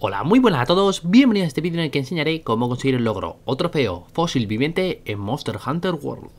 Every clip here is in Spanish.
Hola, muy buenas a todos, bienvenidos a este vídeo en el que enseñaré cómo conseguir el logro o trofeo fósil viviente en Monster Hunter World.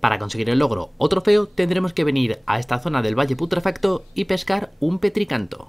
Para conseguir el logro o trofeo tendremos que venir a esta zona del Valle Putrefacto y pescar un petricanto.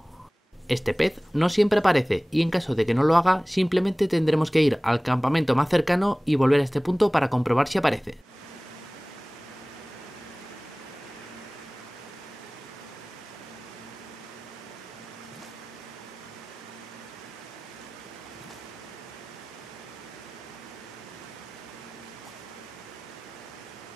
Este pez no siempre aparece y en caso de que no lo haga simplemente tendremos que ir al campamento más cercano y volver a este punto para comprobar si aparece.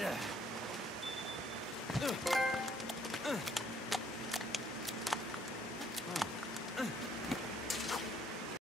Yeah.